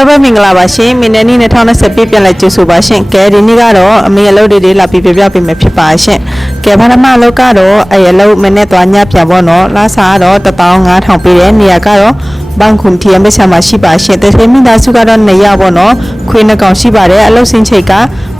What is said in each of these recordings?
လုံးပဲမင်္ဂလာပါရှင်မင်းနဲ့နီ2020ပြည့်ပြန်လဲကြိုဆိုပါရှင်ကဲဒီနေ့ကတော့အမေအလုပ်တွေတွေလာပြီးပြပြပေးမယ်ဖြစ်ပါရှင်ကဲဘာမှမအလုပ်ကတော့အဲအလုပ်မနဲ့သွားညပြန်ပေါ့နော်လာစားကတော့15000ပေးတယ်နေရာကတော့ဘန်ခွန်တီယမ်ပဲဆာမရှိပါရှင်တသေးမိသားစုကတော့နေရပေါ့နော်ခွေးနှကောင်ရှိပါတယ်အလုပ်စင်းချိတ်က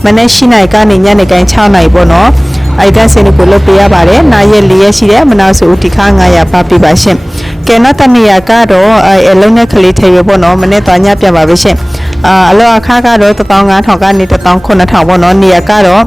မနဲ့ရှိနိုင်ကနေညနေတိုင်း6နိုင်ပေါ့နော်အိုက်တန်စင်ကိုလုပ်ပေးရပါတယ်နာရက်၄ရက်ရှိတယ်မနာဆိုဦးတီခါ900ပါပေးပါရှင် ကဲနောက်တနေရာကတော့အဲလုံးနဲ့ကလေးထည့်ရပေါ့နော်မနေ့တော့ညပြပါပဲရှင်အာအလောက်အခါကတော့15000ကနေ18000ပေါ့နော်နေရာကတော့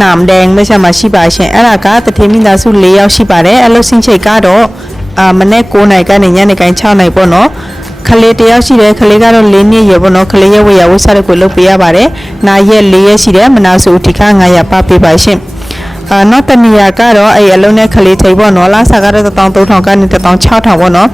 နမ်ဒန်မရှမရှိပါရှင်အဲ့ဒါကတထေမိသားစု၄ယောက်ရှိပါတယ်အလုပ်စင်းချိန်ကတော့အာမနေ့9နိုင်ကနေညနေခင်း6နိုင်ပေါ့နော်ကလေးတယောက်ရှိတယ်ကလေးကတော့၄နှစ်ရပေါ့နော်ကလေးရဲ့ဝေယဝိစားတွေကိုလုပ်ပေးရပါတယ်။နာရက်၄ရက်ရှိတယ်မနာစုအထီက900ပပေးပါရှင်။ အာနောက်တနေရာကတော့အဲ့အလုံးနဲ့ခလေးထိပ်ပေါ့နော်လာစာကတော့13000ကနေ16000ပေါ့နော်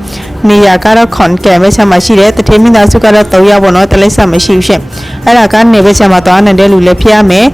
နေရာကတော့ခွန်ကဲမဲဆာမှာရှိတယ်တထေမိသားစုကတော့3ယောက်ပေါ့နော်တလိပ်ဆက်မရှိဘူးရှင်အဲ့ဒါကနေပဲဆာမှာသွားနေတဲ့လူလည်းဖျားမယ်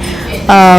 အာ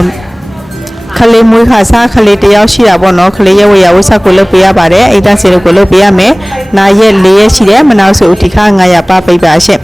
ခလေးမွေးခါစားခလေးတယောက်ရှိတာပေါ့နော်ခလေးရဲ့ဝေရဝိစားကိုလုပ်ပေးရပါတယ်အိတ်တဆေကိုလုပ်ပေးရမယ်နာရက်၄ရက်ရှိတယ်မနောက်စုဒီခ900ပါပိတ်ပါရှင့်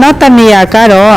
နောက်တနေရာကတော့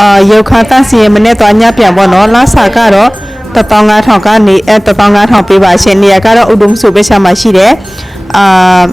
အာရုပ်ခါတန့်စီရမနဲ့သွားညပြန်ပေါ့နော်လာစာကတော့ 15000ကနေအဲ15000ပေးပါရှင့်နေရာကတော့ဥဒုံစုပဲရှာမှာရှိတယ်အာ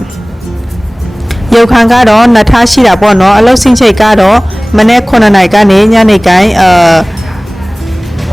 ရုပ်ခါကတော့နှစ်ထားရှိတာပေါ့နော်အလုတ်စင်းချိတ်ကတော့မနေ့9နိုင်ကနေညနေတိုင်းအာ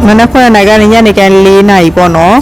မနက်9နာရီကနေညနေကန်4နာရီပေါ့နော်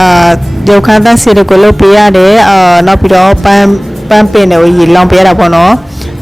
အာရုပ်ခန်းတန်းစီကိုလုပ်ပေးရတယ်အာနောက်ပြီးတော့ပန်းပန်းပင်တွေရေလောင်ပေးရတာပေါ့နော်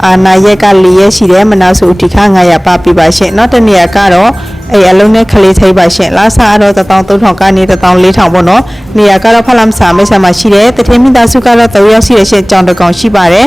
အာနာရက်က4ရက်ရှိတယ်မနာစုဒီခါ900ပါပြပါရှင်နောက်တစ်နေရာကတော့အဲ့အလုံးနဲ့ခလေးထိပ်ပါရှင်လာစားတော့13000ကနေ14000ပေါ့နော်နေရာကတော့ဖလမ်စာမိတ်ဆာမှာရှိတယ်တထင်းမိသားစုကတော့3ယောက်ရှိတယ်ရှင်ကြောင်တကောင်ရှိပါတယ်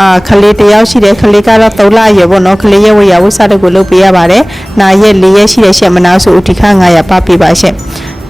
အာခလေးတယောက်ရှိတယ်ခလေးကတော့3လရွယ်ပေါ့နော်ခလေးရဲ့ဝေရဝစားတကိုလုပ်ပေးရပါတယ်နာရက်4ရက်ရှိတယ်ရှင်မနာစုဒီခါ900ပါပြပါရှင်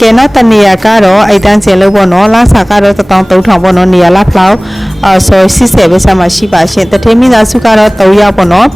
ကဲတော့တနေရာကတော့အိုက်တန်းကျင်လို့ပေါ့နော်လာစာကတော့13000ပေါ့နော်နေရာလာဖလောက်အာဆို60ပဲဆက်မှာရှိပါရှင်တထင်းမိသားစုကတော့3ယောက်ပေါ့နော်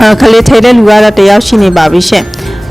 အာခလေးထိတဲ့လူကတော့တယောက်ရှိနေပါပြီရှင်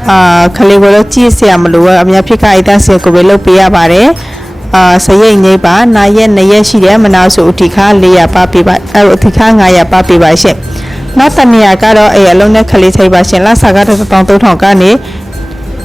အာခလေးကိုတော့ကြည့်စရာမလိုဘူးအများဖြစ်ကအိုက်တန်းကျင်ကိုပဲလုပ်ပေးရပါတယ်အာစရိတ်ငိမ့်ပါနာရက်2ရက်ရှိတယ်မနာဆိုအထိခါ400ပါပေးပါအဲအထိခါ900ပါပေးပါရှင်နောက်တနေရာကတော့အဲအလုံးနဲ့ခလေးထိပါရှင်လာစာကတော့13000ကနေ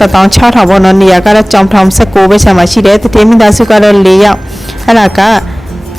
16000ပေါ့နော်နေရာကတော့ကြောင်ထောင်16ပဲဆံမှာရှိတယ်တတိမိသားစုကတော့4ယောက်အဲ့ဒါက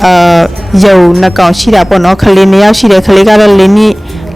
အာယုံနှစ်ကောင်ရှိတာပေါ့နော်ခလေး2ယောက်ရှိတယ်ခလေးကတော့4နှစ်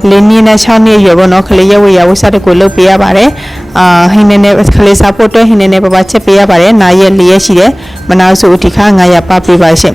လင်းနေနဲ့6နှစ်ရွယ်ပေါ့နော်ခလေးရွယ်ရဝစားတကိုလုပ်ပေးရပါတယ်အာဟင်းနေနဲ့ခလေးစားဖို့အတွက်ဟင်းနေနဲ့ပပချက်ပေးရပါတယ်နာရက်၄ရက်ရှိတယ်မနာစုအထိခ900ပါပေးပါရှင်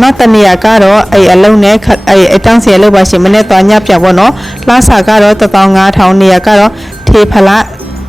နောက်တနေရာကတော့အဲ့အလုံးနဲ့အဲ့အတောင်းစီရလုပ်ပါရှင်မနေ့သွားညပြပေါ့နော်လာစာကတော့15000နေရာကတော့ထေဖလား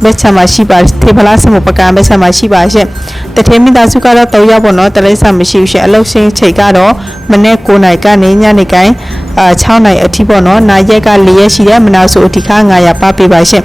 ဘက်ချမှာရှိပါထေဖလားစမပကံဘက်ချမှာရှိပါရှင်တထေမိသားစုကတော့၃ရောက်ပေါ့နော်တလိပ်စာမရှိဘူးရှင်အလုတ်ရှင်းချိန်ကတော့မနေ့9နိုင်ကနေညနေတိုင်းအာ6နိုင်အထိပေါ့နော်နာရက်က4ရက်ရှိတယ်မနာဆိုအထိခ900ပါပေးပါရှင်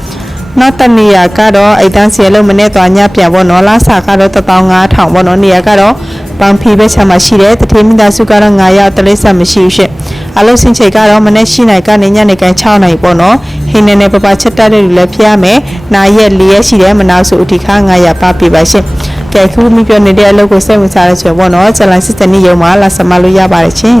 နောက်တနေရာကတော့အိတ်တန်းစီလုံးမနဲ့သွားညပြန်ပေါ့နော်လာစာကတော့15000ပေါ့နော်နေရာကတော့ပန်ဖီဘက်ချမှာရှိတယ်တထေမိသားစုကတော့9ရောက်တလိပ်စာမရှိဘူးရှင်အလုတ်စင်းချိန်ကတော့မနေ့ရှိနိုင်ကနေညနေတိုင်း6နိုင်ပေါ့နော်ဟင်းနေနဲ့ပပချက်တက်တဲ့လူလည်းဖျားမယ်နာရက်4ရက်ရှိတယ်မနာဆိုအထိခ900ပါပေးပါရှင်ကဲခုမိပြောနေတဲ့အလုပ်ကိုစိတ်ဝင်စားရချင်ပေါ့နော်ဇလိုင်းစစ်စနီရုံမှာလာစမလို့ရပါတယ်ချင်း